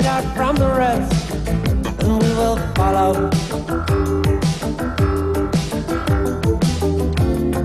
stand out from the rest, and we will follow.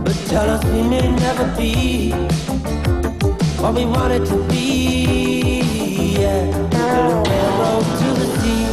But tell us we may never be what we wanted to be. Yeah, the railroad to the sea.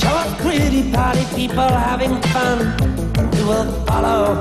Show us pretty party people having fun. We will follow.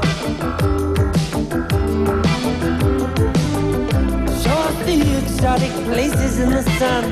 Show us the exotic places in the sun.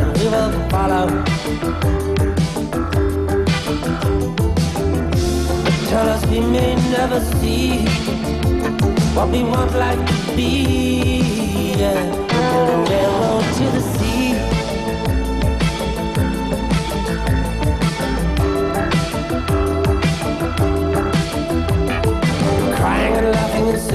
And we will follow. Tell us we may never see what we want life to be. Yeah,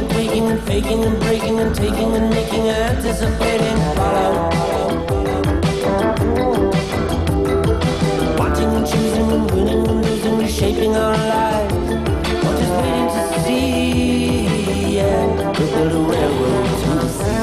and quaking and faking and breaking and taking and making and anticipating, follow. Wanting and choosing and winning and losing, reshaping our lives. Or just waiting to see, yeah. We build a railroad to the sea.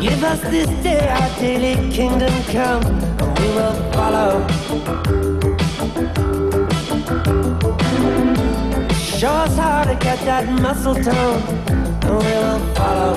Give us this day our daily kingdom come, we will follow. Show us how to get that muscle tone, and we will follow.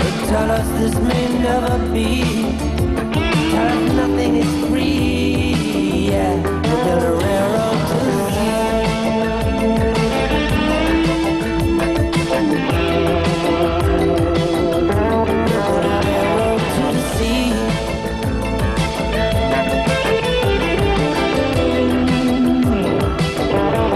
But tell us this may never be.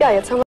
Ja, jetzt haben wir